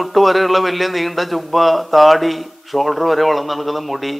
മുട്ട് വരെയുള്ള വലിയ നീണ്ട ചുബ്ബ താടി ഷോൾഡർ വരെ വളർന്നു നടക്കുന്ന മുടി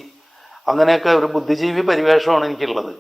അങ്ങനെയൊക്കെ ഒരു ബുദ്ധിജീവി പരിവേഷമാണ് എനിക്കുള്ളത്.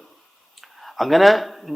അങ്ങനെ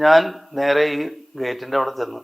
ഞാൻ നേരെ ഈ ഗേറ്റിന്റെ അവിടെ ചെന്ന്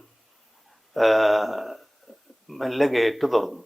മെല്ലെ ഗേറ്റ് തുറന്നു.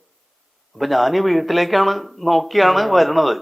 അപ്പം ഞാൻ ഈ വീട്ടിലേക്കാണ് നോക്കിയാണ് വരണത്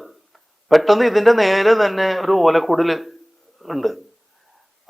പെട്ടെന്ന് ഇതിന്റെ നേരെ തന്നെ ഒരു ഓലക്കുടൽ ഉണ്ട്.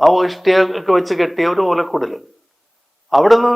ആ ഇഷ്ടിയൊക്കെ വെച്ച് കെട്ടിയ ഒരു ഓലക്കുടൽ. അവിടെ നിന്ന്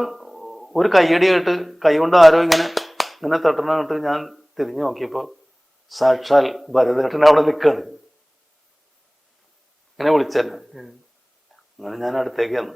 ഒരു കയ്യടിയായിട്ട് കൈ കൊണ്ട് ആരോ ഇങ്ങനെ ഇങ്ങനെ തട്ടണ ഞാൻ തിരിഞ്ഞു നോക്കിയപ്പോൾ സാക്ഷാൽ ഭരതേട്ടൻ അവിടെ നിൽക്കുകയാണ് ഇങ്ങനെ വിളിച്ചെന്നെ അങ്ങനെ ഞാൻ അടുത്തേക്ക് വന്നു.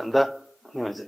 എന്താ? എന്ന് ചോദിച്ചു.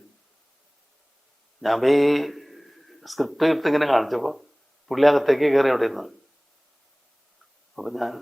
ഞാൻ പോയി സ്ക്രിപ്റ്റ് എടുത്ത് ഇങ്ങനെ കാണിച്ചപ്പോൾ പുള്ളി അകത്തേക്ക് കയറി അവിടെ ഇരുന്നു. അപ്പം ഞാൻ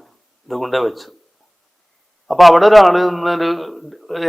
ഇത് കൊണ്ടേ വെച്ചു. അപ്പോൾ അവിടെ ഒരാൾ നിന്നൊരു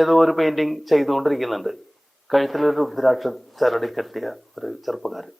ഏതോ ഒരു പെയിന്റിങ് ചെയ്തുകൊണ്ടിരിക്കുന്നുണ്ട്. കഴുത്തിലൊരു രുദ്രാക്ഷ ചരടി കെട്ടിയ ഒരു ചെറുപ്പക്കാരൻ.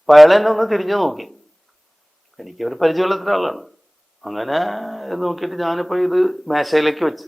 അപ്പോൾ അയാൾ എന്നെ ഒന്ന് തിരിഞ്ഞു നോക്കി. എനിക്ക് ഒരു പരിചയമുള്ള ആളാണ്. അങ്ങനെ നോക്കിയിട്ട് ഞാനിപ്പോൾ ഇത് മേശയിലേക്ക് വെച്ച്.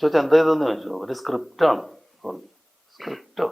ചോദിച്ചാൽ എന്താ ഇതെന്ന്? ചോദിച്ചു ഒരു സ്ക്രിപ്റ്റാണ്. സ്ക്രിപ്റ്റോ?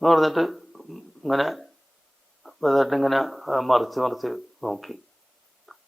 എന്ന് പറഞ്ഞിട്ട് ഇങ്ങനെ ഇങ്ങനെ മറിച്ച് മറിച്ച് നോക്കി.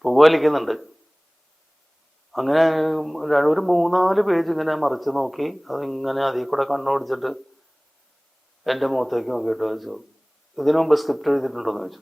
പൂവലിക്കുന്നുണ്ട് അങ്ങനെ ഒരു മൂന്നാൽ പേജ് ഇങ്ങനെ മറിച്ച് നോക്കി. അതിങ്ങനെ അതിൽ കൂടെ കണ്ണോടിച്ചിട്ട് എന്റെ മുഖത്തേക്ക് നോക്കിയിട്ട് ചോദിച്ചു ഇതിനു മുമ്പ് സ്ക്രിപ്റ്റ് എഴുതിയിട്ടുണ്ടോ എന്ന് ചോദിച്ചു.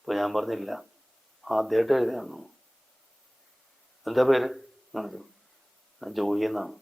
അപ്പോൾ ഞാൻ പറഞ്ഞില്ല. ആദ്യമായിട്ട് എഴുതിയാണോ എന്താ പേര്? ചോദിച്ചു. ഞാൻ ജോയി എന്നാണ്.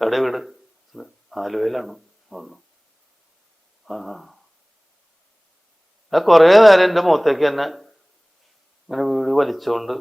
എവിടെ വീട്? ആലുവയിലാണ്. പറഞ്ഞു. ആ. ആ. കുറേ നേരം എന്റെ മുഖത്തേക്ക് തന്നെ ഇങ്ങനെ വീട് വലിച്ചുകൊണ്ട്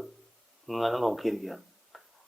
ഇങ്ങനെ നോക്കിയിരിക്കുകയാണ്.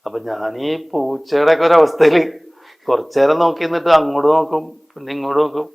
അപ്പം ഞാൻ ഈ പൂച്ചയുടെ ഒക്കെ ഒരവസ്ഥയിൽ കുറച്ചു നേരം നോക്കി നിന്നിട്ട് അങ്ങോട്ട് നോക്കും പിന്നെ ഇങ്ങോട്ട് നോക്കും.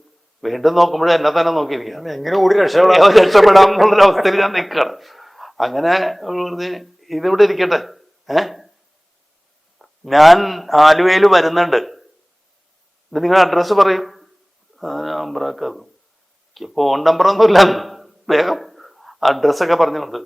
വീണ്ടും നോക്കുമ്പോഴും എന്നെ തന്നെ നോക്കിയിരിക്കുകയാണ്. എങ്ങനെ ഓടി രക്ഷപ്പെടാം? രക്ഷപ്പെടാം എന്നുള്ളൊരു അവസ്ഥയിൽ ഞാൻ നിൽക്കുകയാണ്. അങ്ങനെ പറഞ്ഞ് ഇതിവിടെ ഇരിക്കട്ടെ. ഏ? ഞാൻ ആലുവയിൽ വരുന്നുണ്ട്. ഇത് നിങ്ങൾ അഡ്രസ്സ് പറയും. നമ്പറാക്കത് എനിക്ക് ഫോൺ നമ്പറൊന്നും ഇല്ല വേഗം അഡ്രസ്സൊക്കെ പറഞ്ഞുകൊണ്ട്.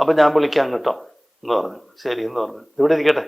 അപ്പം ഞാൻ വിളിക്കാം കേട്ടോ എന്ന് പറഞ്ഞു. ശരി എന്ന് പറഞ്ഞു. ഇവിടെ ഇരിക്കട്ടെ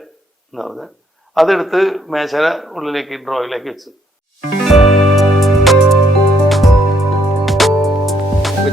എന്ന് പറഞ്ഞു. അതെടുത്ത് മേശര ഉള്ളിലേക്ക് ഡ്രോയിലേക്ക് വെച്ചു.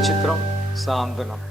ചിത്രം സാന്ത്വനം.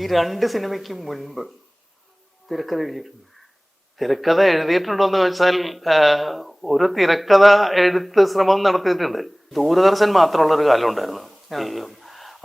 ഈ രണ്ട് സിനിമയ്ക്ക് മുൻപ് തിരക്കഥ എഴുതിയിട്ടുണ്ട്? തിരക്കഥ എഴുതിയിട്ടുണ്ടോ എന്ന് വെച്ചാൽ ഒരു തിരക്കഥ എഴുത്ത് ശ്രമം നടത്തിയിട്ടുണ്ട്. ദൂരദർശൻ മാത്രമുള്ള ഒരു കാലം ഉണ്ടായിരുന്നു.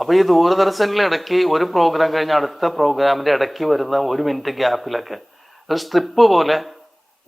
ഈ- അപ്പൊ ഈ ദൂരദർശനിൽ ഇടയ്ക്ക് ഒരു പ്രോഗ്രാം കഴിഞ്ഞ അടുത്ത പ്രോഗ്രാമിന്റെ ഇടയ്ക്ക് വരുന്ന ഒരു മിനിറ്റ് ഗ്യാപ്പിലൊക്കെ ഒരു സ്ട്രിപ്പ് പോലെ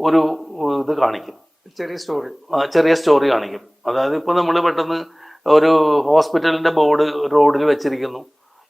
ഒരു ഇത് കാണിക്കും. ചെറിയ സ്റ്റോറി ചെറിയ സ്റ്റോറി കാണിക്കും. അതായത് ഇപ്പോൾ നമ്മൾ പെട്ടെന്ന് ഒരു ഹോസ്പിറ്റലിന്റെ ബോർഡ് റോഡിൽ വെച്ചിരിക്കുന്നു.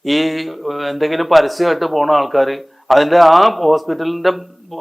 ഈ എന്തെങ്കിലും പരസ്യമായിട്ട് പോണ ആൾക്കാർ അതിന്റെ ആ ഹോസ്പിറ്റലിന്റെ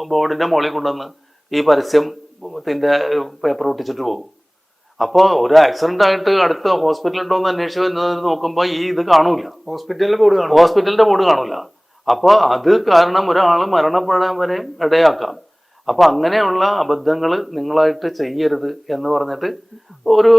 ബോർഡിന്റെ മുകളിൽ കൊണ്ടുവന്ന് ഈ പരസ്യത്തിന്റെ പേപ്പർ ഒട്ടിച്ചിട്ട് പോകും. അപ്പോൾ ഒരു ആക്സിഡന്റ് ആയിട്ട് അടുത്ത ഹോസ്പിറ്റലിൽ ഒന്ന് അന്വേഷിച്ച് വരുന്നത് നോക്കുമ്പോൾ ഈ ഇത് കാണൂല. ഹോസ്പിറ്റലിന്റെ ബോർഡ് കാണും. ഹോസ്പിറ്റലിന്റെ ബോർഡ് കാണൂല. അപ്പോൾ അത് കാരണം ഒരാൾ മരണപ്പെടാൻ വരെ ഇടയാക്കാം. അപ്പൊ അങ്ങനെയുള്ള അബദ്ധങ്ങൾ നിങ്ങളായിട്ട് ചെയ്യരുത് എന്ന് പറഞ്ഞിട്ട് ഒരു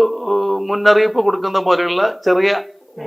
മുന്നറിയിപ്പ് കൊടുക്കുന്ന പോലെയുള്ള ചെറിയ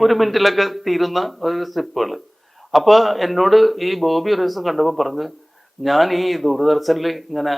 ഒരു മിനിറ്റിലൊക്കെ തീരുന്ന ഒരു സ്റ്റിപ്പുകൾ അപ്പൊ എന്നോട് ഈ ബോബി ഒരു ദിവസം കണ്ടപ്പോൾ പറഞ്ഞ് ഞാൻ ഈ ദൂരദർശനിൽ ഇങ്ങനെ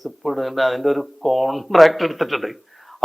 സിപ്പ് ഇടുന്നുണ്ട് അതിന്റെ ഒരു കോൺട്രാക്ട് എടുത്തിട്ടുണ്ട്.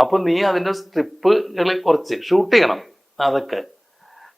അപ്പൊ നീ അതിന്റെ സ്ട്രിപ്പുകൾ കുറച്ച് ഷൂട്ട് ചെയ്യണം അതൊക്കെ.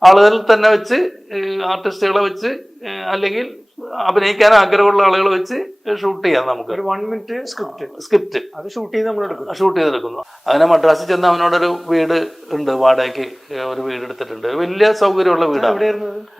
ആളുകൾ തന്നെ വെച്ച് ആർട്ടിസ്റ്റുകളെ വെച്ച് അല്ലെങ്കിൽ അഭിനയിക്കാൻ ആഗ്രഹമുള്ള ആളുകളെ വെച്ച് ഷൂട്ട് ചെയ്യാം നമുക്ക്. ഒരു വൺ മിനിറ്റ് സ്ക്രിപ്റ്റ് സ്ക്രിപ്റ്റ് അത് ഷൂട്ട് ചെയ്ത് നമ്മൾ എടുക്കും. ഷൂട്ട് ചെയ്തെടുക്കുന്നു അങ്ങനെ മദ്രാസിൽ ചെന്ന് അവനോടൊരു വീട് ഉണ്ട് വാടകയ്ക്ക് ഒരു വീട് എടുത്തിട്ടുണ്ട്. വലിയ സൗകര്യമുള്ള വീടാണ്.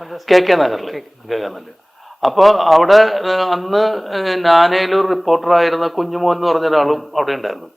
മദ്രാസ്? കെ കെ നഗറിൽ കെ കെ നഗറിൽ അപ്പോൾ അവിടെ അന്ന് നാനയിലൊരു റിപ്പോർട്ടർ ആയിരുന്ന കുഞ്ഞുമോൻ എന്ന് പറഞ്ഞ ഒരാളും അവിടെ ഉണ്ടായിരുന്നു.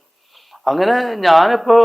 അങ്ങനെ ഞാനിപ്പോൾ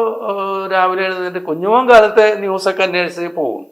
രാവിലെ എഴുന്നേറ്റ് കുഞ്ഞുമോൻ കാലത്തെ ന്യൂസൊക്കെ അന്വേഷിച്ച് പോകും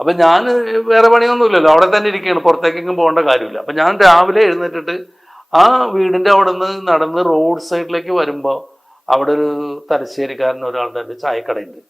അപ്പം ഞാൻ വേറെ പണിയൊന്നുമില്ലല്ലോ അവിടെ തന്നെ ഇരിക്കുകയാണ് പുറത്തേക്കെങ്കിലും പോകേണ്ട കാര്യമില്ല. അപ്പം ഞാൻ രാവിലെ എഴുന്നേറ്റിട്ട് ആ വീടിന്റെ അവിടെ നിന്ന് നടന്ന് റോഡ് സൈഡിലേക്ക് വരുമ്പോൾ അവിടെ ഒരു തലശ്ശേരിക്കാരൻ ഒരാളുടെ ഒരു ചായക്കടയുണ്ട്.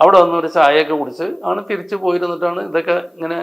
അവിടെ വന്ന് ഒരു ചായയൊക്കെ കുടിച്ച് ആണ് തിരിച്ചു പോയിരുന്നിട്ടാണ് ഇതൊക്കെ ഇങ്ങനെ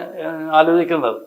ആലോചിക്കുന്നത്.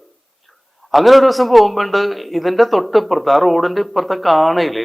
അങ്ങനെ ഒരു ദിവസം പോകുമ്പോണ്ട് ഇതിന്റെ തൊട്ടിപ്പുറത്ത് ആ റോഡിന്റെ ഇപ്പുറത്തെ കാണയിൽ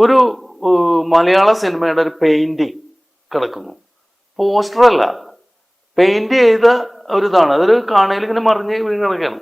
ഒരു മലയാള സിനിമയുടെ ഒരു പെയിന്റിങ് കിടക്കുന്നു. പോസ്റ്റർ അല്ല. പെയിന്റ് ചെയ്ത ഒരു ഇതാണ്. അതൊരു കാണയിൽ ഇങ്ങനെ മറിഞ്ഞ് വീണ് കിടക്കുകയാണ്.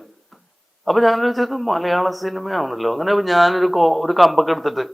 അപ്പൊ ഞാൻ ചോദിച്ചത് മലയാള സിനിമയാണല്ലോ. അങ്ങനെ ഞാനൊരു കോ- ഒരു കമ്പൊക്കെ എടുത്തിട്ട്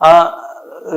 ആ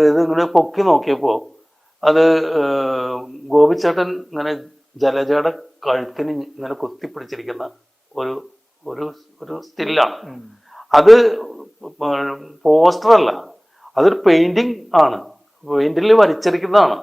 ഇത് ഇങ്ങനെ പൊക്കി നോക്കിയപ്പോ അത് ഗോപിച്ചേട്ടൻ ഇങ്ങനെ ജലജയുടെ കഴുത്തിന് ഇങ്ങനെ കുത്തിപ്പിടിച്ചിരിക്കുന്ന ഒരു ഒരു ഒരു സ്റ്റില്ലാണ് അത് പോസ്റ്റർ അല്ല അതൊരു പെയിന്റിങ് ആണ്. പെയിന്റിൽ വരച്ചിരിക്കുന്നതാണ്.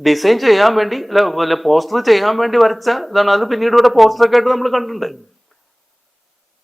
ഡിസൈൻ ചെയ്യാൻ വേണ്ടി അല്ല പോസ്റ്റർ ചെയ്യാൻ വേണ്ടി വരച്ച ഇതാണ്. അത് പിന്നീട് ഇവിടെ പോസ്റ്ററൊക്കെ ആയിട്ട് നമ്മൾ കണ്ടിട്ടുണ്ട്.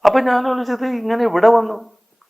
അപ്പൊ ഞാൻ വിളിച്ചത് ഇങ്ങനെ ഇവിടെ വന്നു.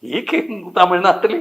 ഈ തമിഴ്നാട്ടിൽ തമിഴ്നാട്ടിൽ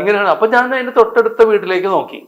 ഇങ്ങനെയാണ്. അപ്പൊ ഞാൻ അതിന്റെ തൊട്ടടുത്ത വീട്ടിലേക്ക് നോക്കി.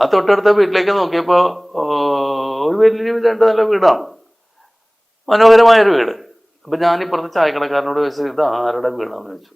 ആ തൊട്ടടുത്ത വീട്ടിലേക്ക് നോക്കിയപ്പോ ഒരു വലിയ രണ്ട് നല്ല വീടാണ്. മനോഹരമായൊരു വീട്. അപ്പൊ ഞാൻ ഇപ്പുറത്തെ ചായക്കടക്കാരനോട് ചോദിച്ചത് ഇത് ആരുടെ വീടാന്ന് ചോദിച്ചു?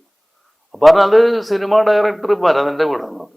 അപ്പൊ പറഞ്ഞു സിനിമ ഡയറക്ടർ ഭരതന്റെ വീട് വന്നത്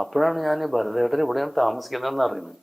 അപ്പോഴാണ് ഞാൻ ഭരതേട്ടൻ ഇവിടെയാണ് താമസിക്കുന്നതെന്ന് അറിയുന്നത്.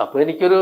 അപ്പൊ എനിക്കൊരു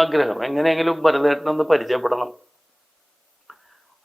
ആഗ്രഹം എങ്ങനെയെങ്കിലും ഭരതേട്ടനൊന്ന് പരിചയപ്പെടണം.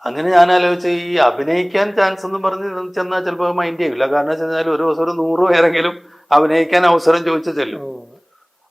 അങ്ങനെ ഞാൻ ആലോചിച്ച് ഈ അഭിനയിക്കാൻ ചാൻസ് എന്ന് പറഞ്ഞ് ചെന്നാൽ ചിലപ്പോൾ മൈൻഡ് ചെയ്യില്ല കാരണം വെച്ച് കഴിഞ്ഞാൽ ഒരു ദിവസം ഒരു നൂറ് പേരെങ്കിലും അഭിനയിക്കാൻ അവസരം ചോദിച്ചു ചെല്ലും.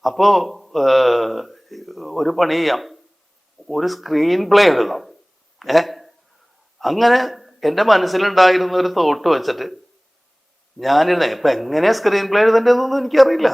അപ്പോൾ അപ്പോ ഒരു പണി ചെയ്യാം. ഒരു സ്ക്രീൻ പ്ലേ എഴുതാം. ഏ അങ്ങനെ എന്റെ മനസ്സിലുണ്ടായിരുന്ന ഒരു തോട്ട് വെച്ചിട്ട് ഞാനിരുന്ന ഇപ്പൊ എങ്ങനെ സ്ക്രീൻ പ്ലേ എഴുതേണ്ടതെന്നൊന്നും എനിക്കറിയില്ല.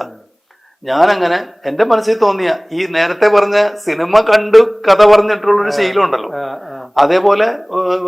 ഞാനങ്ങനെ എന്റെ മനസ്സിൽ തോന്നിയ ഈ നേരത്തെ പറഞ്ഞ സിനിമ കണ്ടു കഥ പറഞ്ഞിട്ടുള്ളൊരു ശീലം ഉണ്ടല്ലോ ആ, ആ. അതേപോലെ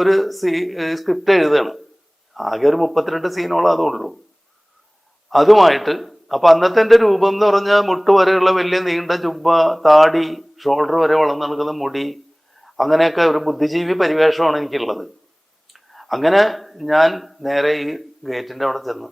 ഒരു സ്ക്രിപ്റ്റ് എഴുതുകയാണ് ആകെ ഒരു മുപ്പത്തിരണ്ട് സീനോളം അതുള്ളൂ അതുമായിട്ട് അപ്പൊ അന്നത്തെ എന്റെ രൂപം എന്ന് പറഞ്ഞാൽ മുട്ട് വരെയുള്ള വലിയ നീണ്ട ചുമ്പ താടി ഷോൾഡർ വരെ വളർന്നു നടക്കുന്ന മുടി അങ്ങനെയൊക്കെ ഒരു ബുദ്ധിജീവി പരിവേഷമാണ് എനിക്കുള്ളത്. അങ്ങനെ ഞാൻ നേരെ ഈ ഗേറ്റിന്റെ അവിടെ ചെന്ന്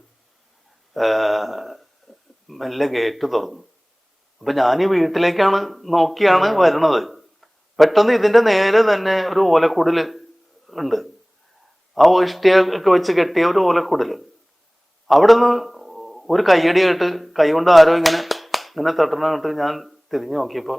മെല്ലെ ഗേറ്റ് തുറന്നു. അപ്പം ഞാൻ ഈ വീട്ടിലേക്കാണ് നോക്കിയാണ് വരണത്. പെട്ടെന്ന് ഇതിന്റെ നേരെ തന്നെ ഒരു ഓലക്കുടൽ ഉണ്ട്. ആ ഇഷ്ടിയൊക്കെ വെച്ച് കെട്ടിയ ഒരു ഓലക്കുടൽ അവിടെ നിന്ന് ഒരു കയ്യടിയായിട്ട് കൈ കൊണ്ട് ആരോ ഇങ്ങനെ ഇങ്ങനെ തട്ടണമായിട്ട് ഞാൻ തിരിഞ്ഞു നോക്കിയപ്പോൾ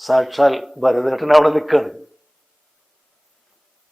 സാക്ഷാൽ ഭരതേട്ടൻ അവിടെ നിൽക്കുകയാണ്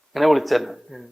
ഇങ്ങനെ വിളിച്ചെന്നെ. ഉം.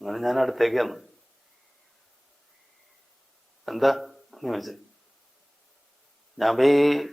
അങ്ങനെ ഞാൻ അടുത്തേക്ക് വന്നു. എന്താ? എന്ന് ചോദിച്ചു. ഞാൻ പോയി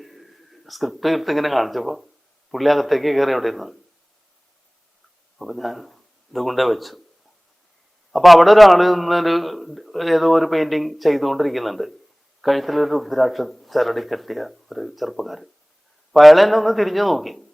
സ്ക്രിപ്റ്റ് എടുത്ത് ഇങ്ങനെ കാണിച്ചപ്പോൾ പുള്ളി അകത്തേക്ക് കയറി അവിടെ ഇരുന്നു. അപ്പം ഞാൻ ഇത് കൊണ്ടേ വെച്ചു. അപ്പോൾ അവിടെ ഒരാൾ നിന്നൊരു ഏതോ ഒരു പെയിന്റിങ് ചെയ്തുകൊണ്ടിരിക്കുന്നുണ്ട്. കഴുത്തിലൊരു രുദ്രാക്ഷ ചരടി കെട്ടിയ ഒരു ചെറുപ്പക്കാരൻ. അപ്പോൾ അയാൾ എന്നെ ഒന്ന് തിരിഞ്ഞു നോക്കി.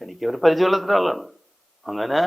എനിക്ക് ഒരു പരിചയമുള്ള ആളാണ് അങ്ങനെ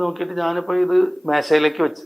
നോക്കിയിട്ട് ഞാനിപ്പോൾ ഇത് മേശയിലേക്ക് വെച്ച്.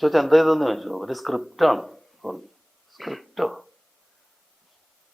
ചോദിച്ചു എന്താ ഇതെന്ന്? ചോദിച്ചു. ഒരു സ്ക്രിപ്റ്റാണ്. സ്ക്രിപ്റ്റോ?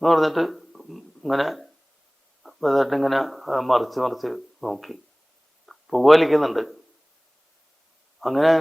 എന്ന് പറഞ്ഞിട്ട് ഇങ്ങനെ വെറുതെ ഇങ്ങനെ മറിച്ച് മറിച്ച് നോക്കി. പൂവലിക്കുന്നുണ്ട് അങ്ങനെ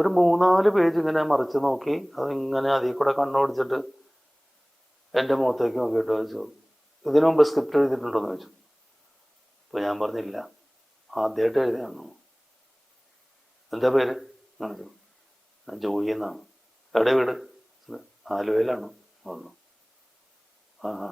ഒരു മൂന്നാൽ പേജ് ഇങ്ങനെ മറിച്ച് നോക്കി. അതിങ്ങനെ അതിൽ കൂടെ കണ്ണോടിച്ചിട്ട് എന്റെ മുഖത്തേക്ക് നോക്കിയിട്ട് ചോദിച്ചു. ഇതിനു മുമ്പ് സ്ക്രിപ്റ്റ് എഴുതിയിട്ടുണ്ടോ എന്ന് ചോദിച്ചു. അപ്പോൾ ഞാൻ പറഞ്ഞില്ല. ആദ്യമായിട്ട് എഴുതിയാണ് എന്താ പേര്? ജോയി എന്നാണ്. എവിടെ വീട്? ആലുവയിലാണ് വന്നു. ആ ആ.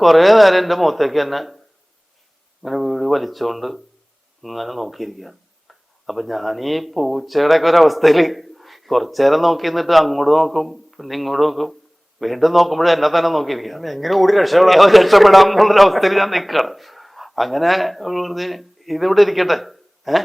കുറേ നേരം എന്റെ മുഖത്തേക്ക് തന്നെ ഇങ്ങനെ വീട് വലിച്ചുകൊണ്ട് ഇങ്ങനെ നോക്കിയിരിക്കുകയാണ്. അപ്പം ഞാൻ ഈ പൂച്ചയുടെ ഒക്കെ ഒരു അവസ്ഥയിൽ കുറച്ചു നേരം നോക്കി നിന്നിട്ട് അങ്ങോട്ട് നോക്കും പിന്നെ ഇങ്ങോട്ട് നോക്കും. വീണ്ടും നോക്കുമ്പോഴും എന്നെ തന്നെ നോക്കിയിരിക്കുകയാണ്. എങ്ങനെ കൂടി രക്ഷപ്പെടാം? രക്ഷപ്പെടാം രക്ഷപ്പെടാൻ എന്നുള്ളൊരു അവസ്ഥയിൽ ഞാൻ നിൽക്കുകയാണ്. അങ്ങനെ പറഞ്ഞ് ഇതിവിടെ ഇരിക്കട്ടെ. ഏ?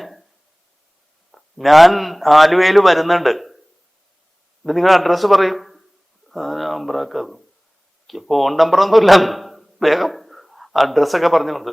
ഞാൻ ആലുവയിൽ വരുന്നുണ്ട്. ഇത് നിങ്ങളുടെ അഡ്രസ്സ് പറയും. നമ്പറാക്കത് ഫോൺ നമ്പറൊന്നും ഇല്ല വേഗം അഡ്രസ്സൊക്കെ പറഞ്ഞുകൊണ്ട്.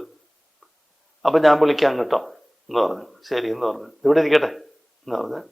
അപ്പൊ ഞാൻ വിളിക്കാം കേട്ടോ എന്ന് പറഞ്ഞു. ശരി എന്ന് പറഞ്ഞു. ഇവിടെ ഇരിക്കട്ടെ എന്ന് പറഞ്ഞ്.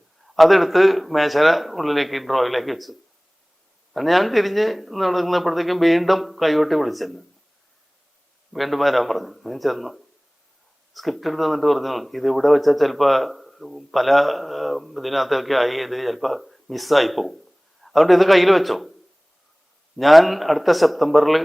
അതെടുത്ത് മേശയുടെ ഉള്ളിലേക്ക് ഡ്രോയിലേക്ക് വെച്ചു. അന്ന് ഞാൻ തിരിഞ്ഞ് നടന്നപ്പോഴത്തേക്കും വീണ്ടും കൈകൊട്ടി വിളിച്ചെന്നെ. വീണ്ടും വരാൻ പറഞ്ഞു. ഞാൻ ചെന്നു. സ്ക്രിപ്റ്റ് എടുത്ത് തന്നിട്ട് പറഞ്ഞു ഇത് ഇവിടെ വെച്ചാൽ ചിലപ്പോൾ പല ഇതിനകത്തൊക്കെ ആയി ഇത് ചിലപ്പോൾ മിസ്സായി പോകും അതുകൊണ്ട് ഇത് കയ്യിൽ വെച്ചോ. ഞാൻ അടുത്ത സെപ്റ്റംബറിൽ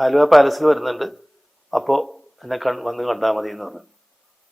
ആലുവ പാലസിൽ വരുന്നുണ്ട്. അപ്പോൾ എന്നെ കൺ വന്ന് കണ്ടാൽ മതി എന്ന് പറഞ്ഞു.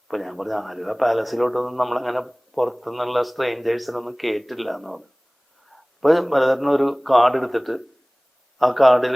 അപ്പോൾ ഞാൻ പറഞ്ഞു ആലുവ പാലസിലോട്ടൊന്നും നമ്മളങ്ങനെ പുറത്തുനിന്നുള്ള സ്ട്രേഞ്ചേഴ്സിനൊന്നും കേട്ടില്ല എന്ന് പറഞ്ഞു. അപ്പോൾ ഭരതരനൊരു കാർഡ് എടുത്തിട്ട് ആ കാർഡിൽ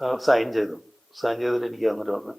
സൈൻ ചെയ്തു. സൈൻ ചെയ്തിട്ട് എനിക്ക് തന്നിട്ട് പറഞ്ഞു.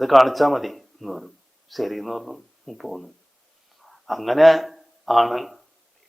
ഇത് കാണിച്ചാൽ മതി എന്ന് പറഞ്ഞു. ശരി എന്ന് പറഞ്ഞു. പോന്നു. അങ്ങനെ ആണ്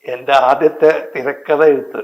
എന്റെ ആദ്യത്തെ തിരക്കഥ എഴുത്ത്.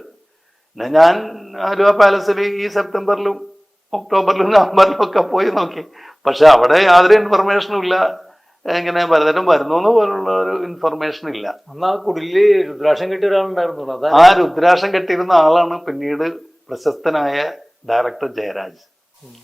പിന്നെ ഞാൻ ആലുവ പാലസിൽ ഈ സെപ്റ്റംബറിലും ഒക്ടോബറിലും നവംബറിലും ഒക്കെ പോയി നോക്കി. പക്ഷെ അവിടെ യാതൊരു ഇൻഫർമേഷനും ഇല്ല. ഇങ്ങനെ പലതരം വരുന്നു എന്ന് പോലുള്ള ഒരു ഇൻഫർമേഷൻ ഇല്ല. അന്ന് ആ കുടിൽ രുദ്രാക്ഷം കെട്ടിയ ഒരാളുണ്ടായിരുന്നു. ആ രുദ്രാക്ഷം കെട്ടിയിരുന്ന ആളാണ് പിന്നീട് പ്രശസ്തനായ ഡയറക്ടർ ജയരാജ്.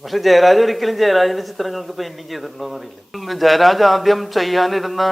പക്ഷെ ജയരാജ് ഒരിക്കലും ജയരാജിന്റെ ചിത്രങ്ങൾക്ക് പെയിന്റിങ് ചെയ്തിട്ടുണ്ടോന്ന് അറിയില്ല ജയരാജ് ആദ്യം ചെയ്യാനിരുന്ന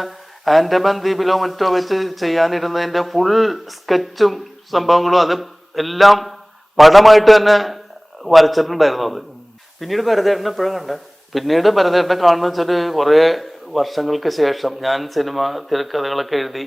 ആൻഡമാൻ ദ്വീപിലോ മറ്റോ വെച്ച് ചെയ്യാനിരുന്നതിന്റെ ഫുൾ സ്കെച്ചും സംഭവങ്ങളും അത് എല്ലാം പടമായിട്ട് തന്നെ വരച്ചിട്ടുണ്ടായിരുന്നു അത്. പിന്നീട് ഭരതേട്ടനെ എപ്പോഴും കണ്ട? പിന്നീട് ഭരതേട്ടനെ കാണുന്ന വെച്ചാൽ കുറേ വർഷങ്ങൾക്ക് ശേഷം ഞാൻ സിനിമ തിരക്കഥകളൊക്കെ എഴുതി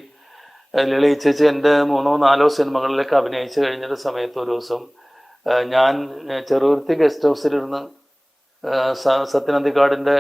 ലളിച്ചു എന്റെ മൂന്നോ നാലോ സിനിമകളിലൊക്കെ അഭിനയിച്ചു കഴിഞ്ഞൊരു സമയത്ത് ഒരു ദിവസം ഞാൻ ചെറുകുരുത്തി ഗസ്റ്റ് ഹൗസിലിരുന്ന് സത്യനന്ദിക്കാടിന്റെ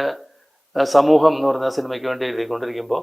സമൂഹം എന്ന് പറഞ്ഞ സിനിമയ്ക്ക് വേണ്ടി എഴുതിക്കൊണ്ടിരിക്കുമ്പോൾ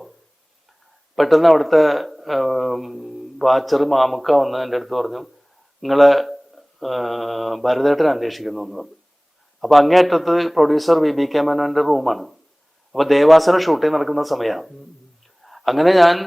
പെട്ടെന്ന് അവിടുത്തെ വാച്ചർ മാമുക്ക വന്ന് എന്റെ അടുത്ത് പറഞ്ഞു നിങ്ങളെ ഭരതേട്ടനെ ഭരതേട്ടൻ അന്വേഷിക്കുന്നു എന്ന് പറഞ്ഞു. അപ്പോൾ അങ്ങേയറ്റത്ത് പ്രൊഡ്യൂസർ വി ബി കെ മേനോന്റെ റൂമാണ്. അപ്പോൾ ദേവാസന ഷൂട്ടിംഗ് നടക്കുന്ന സമയമാണ് അങ്ങനെ ഞാൻ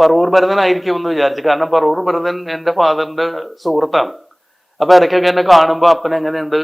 പറവൂർ ഭരതനായിരിക്കും എന്ന് വിചാരിച്ചു. കാരണം പറവൂർ ഭരതൻ എന്റെ ഫാദറിന്റെ സുഹൃത്താണ്. അപ്പൊ ഇടയ്ക്കൊക്കെ എന്നെ കാണുമ്പോൾ അപ്പൻ എങ്ങനെയുണ്ട്?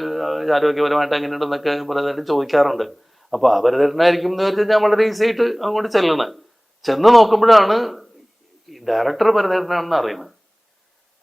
ആരോഗ്യപരമായിട്ട് എങ്ങനെയുണ്ട് എന്നൊക്കെ ഭരതേട്ടൻ ചോദിക്കാറുണ്ട്. അപ്പൊ ആ ഭരതേട്ടനായിരിക്കും എന്ന് വിചാരിച്ചാൽ ഞാൻ വളരെ ഈസി ആയിട്ട് അങ്ങോട്ട് ചെല്ലണേ ചെന്ന് നോക്കുമ്പോഴാണ് ഡയറക്ടർ ഭരതേട്ടനാണെന്ന് അറിയുന്നത്.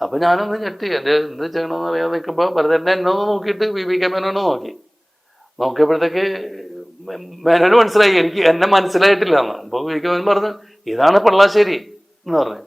അപ്പൊ ഞാനൊന്ന് ഞെട്ടി. എന്റെ എന്ത് ചെയ്യണമെന്ന് അറിയാതെ നിൽക്കുമ്പോൾ ഭരതേട്ടനെ എന്നെ ഒന്ന് നോക്കിയിട്ട് വി വി കെ മേനോനെ നോക്കി. നോക്കിയപ്പോഴത്തേക്ക് മേനോന് മനസ്സിലായി. എനിക്ക് എന്നെ മനസ്സിലായിട്ടില്ല എന്ന്. അപ്പോൾ വി കെ മേനോൻ പറഞ്ഞു ഇതാണ് പള്ളാശ്ശേരി എന്ന് പറഞ്ഞു.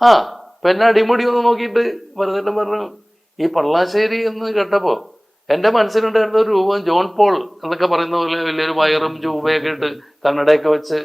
ആ അപ്പൊ അടിമുടി ഒന്ന് നോക്കിയിട്ട് ഭരതേട്ടൻ പറഞ്ഞു ഈ പള്ളാശ്ശേരി എന്ന് കേട്ടപ്പോ എന്റെ മനസ്സിലുണ്ടായിരുന്ന ഒരു രൂപം ജോൺ പോൾ എന്നൊക്കെ പറയുന്ന പോലെ വലിയൊരു വയറും ചൂവയൊക്കെ ഇട്ട് കണ്ണടയൊക്കെ വെച്ച്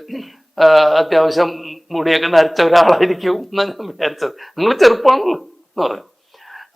അത്യാവശ്യം മുടിയൊക്കെ നരച്ച ഒരാളായിരിക്കും എന്നാണ് ഞാൻ വിചാരിച്ചത്. നിങ്ങൾ ചെറുപ്പമാണല്ലോ എന്ന് പറയും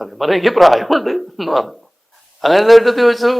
അതേ പറഞ്ഞു എനിക്ക് പ്രായമുണ്ട് എന്ന് പറഞ്ഞു. അങ്ങനെ എന്നിട്ട് ചോദിച്ചു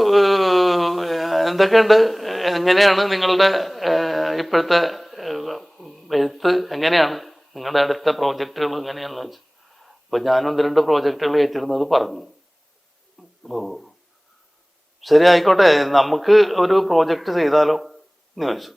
എന്തൊക്കെയുണ്ട്? എങ്ങനെയാണ് നിങ്ങളുടെ ഇപ്പോഴത്തെ എഴുത്ത് എങ്ങനെയാണ്? നിങ്ങളുടെ അടുത്ത പ്രോജക്റ്റുകൾ എങ്ങനെയാണെന്ന് വെച്ചു അപ്പൊ ഞാൻ രണ്ട് പ്രോജക്റ്റുകൾ ഏറ്റിരുന്നത് പറഞ്ഞു. ഓ ശരി ആയിക്കോട്ടെ. നമുക്ക് ഒരു പ്രോജക്റ്റ് ചെയ്താലോ എന്ന് ചോദിച്ചു.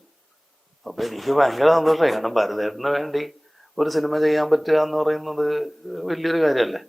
അപ്പൊ എനിക്ക് ഭയങ്കര സന്തോഷമായി. കാരണം ഭരതേട്ടന് വേണ്ടി ഒരു സിനിമ ചെയ്യാൻ പറ്റുക എന്ന് പറയുന്നത് വലിയൊരു കാര്യമല്ലേ?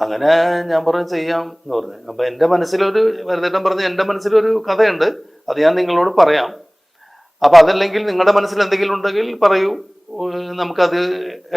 അങ്ങനെ ഞാൻ പറഞ്ഞു ചെയ്യാം എന്ന് പറഞ്ഞു. അപ്പൊ എന്റെ മനസ്സിലൊരു ഭരതേട്ടൻ പറഞ്ഞു എന്റെ മനസ്സിലൊരു കഥയുണ്ട്. അത് ഞാൻ നിങ്ങളോട് പറയാം. അപ്പൊ അതല്ലെങ്കിൽ നിങ്ങളുടെ മനസ്സിൽ എന്തെങ്കിലും ഉണ്ടെങ്കിൽ പറയൂ. നമുക്കത്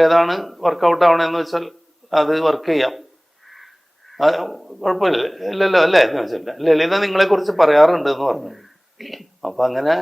ഏതാണ് വർക്കൗട്ട് ആവണമെന്ന് വെച്ചാൽ അത് വർക്ക് ചെയ്യാം. കുഴപ്പമില്ല. ഇല്ലല്ലോ അല്ലേ? എന്ന് വെച്ചില്ല ലളിത നിങ്ങളെ കുറിച്ച് പറയാറുണ്ട് എന്ന് പറഞ്ഞു. അപ്പൊ അങ്ങനെ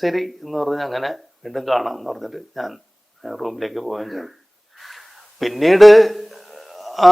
ശരി എന്ന് പറഞ്ഞ് അങ്ങനെ വീണ്ടും കാണാം എന്ന് പറഞ്ഞിട്ട് ഞാൻ റൂമിലേക്ക് പോവുകയും ചെയ്തു. പിന്നീട് ആ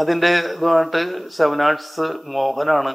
അതിന്റെ ഇതുമായിട്ട് സെവൻ ആർട്സ് മോഹനാണ്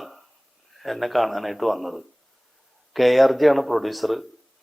എന്നെ കാണാനായിട്ട് വന്നത്. കെ ആർ ജി ആണ് പ്രൊഡ്യൂസർ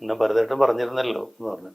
എന്നെ ഭരതേട്ടൻ പറഞ്ഞിരുന്നല്ലോ എന്ന് പറഞ്ഞു.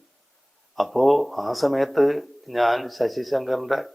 അപ്പോൾ ആ സമയത്ത് ഞാൻ ശശി ശങ്കറിന്റെ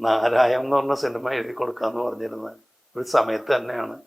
നാരായം എന്ന് പറഞ്ഞ സിനിമ എഴുതി കൊടുക്കാമെന്ന് പറഞ്ഞിരുന്ന ഒരു സമയത്ത് തന്നെയാണ്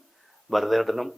ഭരതേട്ടനും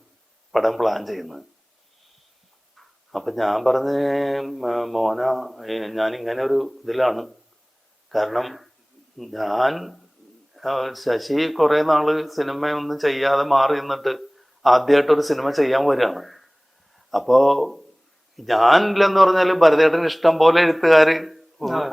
പടം പ്ലാൻ ചെയ്യുന്നത്. അപ്പം ഞാൻ പറഞ്ഞ് "മ- മോന ഞാനിങ്ങനെ ഒരു ഇതിലാണ്. കാരണം ഞാൻ ശശി കുറേ നാൾ സിനിമയൊന്നും ചെയ്യാതെ മാറി നിന്നിട്ട് ആദ്യമായിട്ടൊരു സിനിമ ചെയ്യാൻ വരികയാണ്. അപ്പോൾ ഞാനില്ലെന്ന് പറഞ്ഞാൽ ഭരതേട്ടന് ഇഷ്ടം പോലെ എഴുത്തുകാര്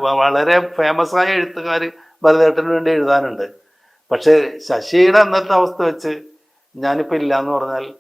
വളരെ ഫേമസ് ആയ എഴുത്തുകാര് ഭരതേട്ടന് വേണ്ടി എഴുതാനുണ്ട്. പക്ഷെ ശശിയുടെ അന്നത്തെ അവസ്ഥ വെച്ച് ഞാനിപ്പോ ഇല്ല എന്ന് പറഞ്ഞാൽ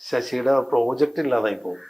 ശശിയുടെ പ്രോജക്റ്റ് ഇല്ലാതായി പോകും.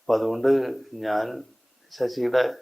അപ്പം അതുകൊണ്ട് ഞാൻ ശശിയുടെ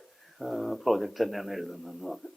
പ്രോജക്റ്റ് തന്നെയാണ് എഴുതുന്നതെന്ന് പറഞ്ഞു.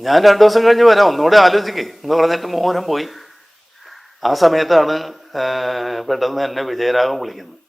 ഞാൻ രണ്ടു ദിവസം കഴിഞ്ഞ് വരാം. ഒന്നുകൂടെ ആലോചിക്കേ. എന്ന് പറഞ്ഞിട്ട് മോഹനം പോയി. ആ സമയത്താണ് പെട്ടെന്ന് എന്നെ വിജയരാഘവൻ വിളിക്കുന്നത്.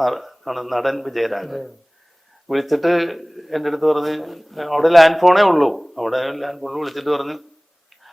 ആണ് നടൻ വിജയരാഘവൻ. വിളിച്ചിട്ട് എന്റെ അടുത്ത് പറഞ്ഞ് അവിടെ ലാൻഡ് ഫോണേ ഉള്ളൂ. അവിടെ ലാൻഡ് ഫോണിൽ വിളിച്ചിട്ട് പറഞ്ഞു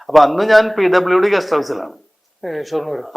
അപ്പൊ അന്ന് ഞാൻ പി ഡബ്ല്യു ഡി ഗസ്റ്റ് ഹൗസിലാണ്.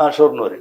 ആ ഷൊർണൂർ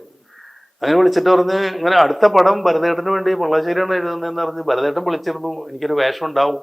അങ്ങനെ വിളിച്ചിട്ട് പറഞ്ഞ് ഇങ്ങനെ അടുത്ത പടം ഭരതേട്ടന് വേണ്ടി പൊള്ളാശ്ശേരിയാണ് എഴുതുന്നതെന്ന് പറഞ്ഞ് ഭരതേട്ടൻ വിളിച്ചിരുന്നു. എനിക്കൊരു വേഷം ഉണ്ടാവും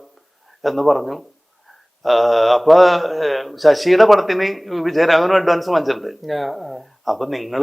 എന്ന് പറഞ്ഞു. അപ്പൊ ശശിയുടെ പടത്തിന് വിജയരാഘവനും അഡ്വാൻസ് വാങ്ങിച്ചിട്ടുണ്ട്. അപ്പൊ നിങ്ങൾ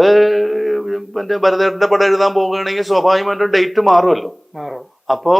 മറ്റേ ഭരതേട്ടന്റെ പടം എഴുതാൻ പോവുകയാണെങ്കിൽ സ്വാഭാവികമായിട്ടും ഡേറ്റ് മാറുമല്ലോ. അപ്പോ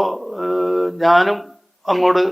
ഞാനും അങ്ങോട്ട്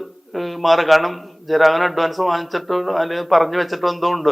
മാറും. കാരണം ജരാഗൻ അഡ്വാൻസ് വാങ്ങിച്ചിട്ടോ അല്ലെങ്കിൽ പറഞ്ഞു വെച്ചിട്ടോ എന്തോ ഉണ്ട്.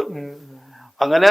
അങ്ങനെ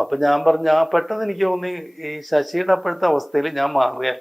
അപ്പൊ ഞാൻ പറഞ്ഞു ആ പെട്ടെന്ന് എനിക്ക് തോന്നി ഈ ശശിയുടെ അപ്പോഴത്തെ അവസ്ഥയിൽ ഞാൻ മാറിയ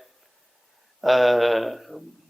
ഏഹ്,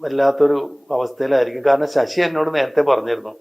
വല്ലാത്തൊരു അവസ്ഥയിലായിരിക്കും. കാരണം ശശി എന്നോട് നേരത്തെ പറഞ്ഞിരുന്നു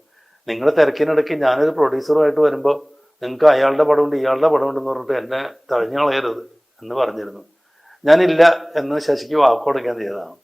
നിങ്ങളുടെ തിരക്കിനിടയ്ക്ക് ഞാനൊരു പ്രൊഡ്യൂസറുമായിട്ട് വരുമ്പോൾ നിങ്ങൾക്ക് അയാളുടെ പടമുണ്ട് ഇയാളുടെ പടമുണ്ടെന്ന് പറഞ്ഞിട്ട് എന്നെ തഴഞ്ഞു കളയരുത് എന്ന് പറഞ്ഞിരുന്നു. ഞാനില്ല എന്ന് ശശിക്ക് വാക്ക് കൊടുക്കാൻ ചെയ്തതാണ്.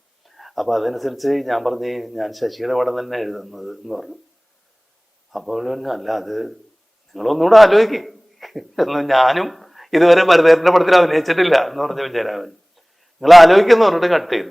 അപ്പോൾ അതനുസരിച്ച് ഞാൻ പറഞ്ഞു ഞാൻ ശശിയുടെ പടം തന്നെ എഴുതുന്നത് എന്ന് പറഞ്ഞു. അപ്പോൾ അല്ല അത് നിങ്ങളൊന്നുകൂടെ ആലോചിക്കും. എന്ന് ഞാനും ഇതുവരെ ഭരതേരന്റെ പടത്തിൽ അഭിനയിച്ചിട്ടില്ല എന്ന് പറഞ്ഞു വിജയരാഘവൻ. നിങ്ങൾ ആലോചിക്കുന്ന പറഞ്ഞിട്ട് കട്ട് ചെയ്തു.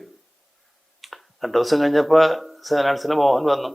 രണ്ടു ദിവസം കഴിഞ്ഞപ്പോൾ സേനാൻസിന്റെ മോഹൻ വന്നു.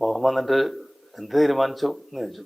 മോഹൻ വന്നിട്ട് എന്ത് തീരുമാനിച്ചു എന്ന് ചോദിച്ചു.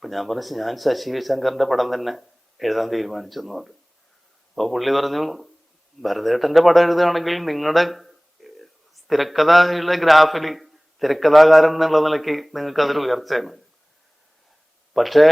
അപ്പം ഞാൻ പറഞ്ഞു ഞാൻ ശശി ശങ്കറിന്റെ പടം തന്നെ എഴുതാൻ തീരുമാനിച്ചു എന്ന് പറഞ്ഞു അപ്പോൾ പുള്ളി പറഞ്ഞു ഭരതേട്ടന്റെ പടം എഴുതുകയാണെങ്കിൽ നിങ്ങളുടെ തിരക്കഥയുടെ ഗ്രാഫിൽ തിരക്കഥാകാരൻ എന്നുള്ള നിലയ്ക്ക് നിങ്ങൾക്കതൊരു ഉയർച്ചയാണ്. പക്ഷേ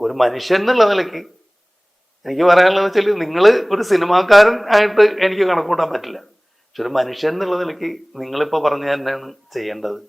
ഒരു മനുഷ്യൻ എന്നുള്ള നിലയ്ക്ക് എനിക്ക് പറയാനുള്ളത് വെച്ചാൽ നിങ്ങൾ ഒരു സിനിമാക്കാരൻ ആയിട്ട് എനിക്ക് കണക്കൂട്ടാൻ പറ്റില്ല. പക്ഷെ ഒരു മനുഷ്യൻ എന്നുള്ള നിലയ്ക്ക് നിങ്ങളിപ്പോൾ പറഞ്ഞു തന്നെയാണ് ചെയ്യേണ്ടത്.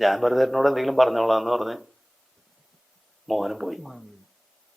ഞാൻ ഭരതേട്ടനോട് എന്തെങ്കിലും പറഞ്ഞോളാം എന്ന് പറഞ്ഞ് മോഹനും പോയി.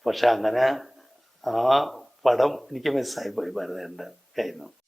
പക്ഷെ അങ്ങനെ ആ പടം എനിക്ക് മിസ്സായി പോയി ഭരതേട്ടന്റെ കയ്യിൽ നിന്ന്.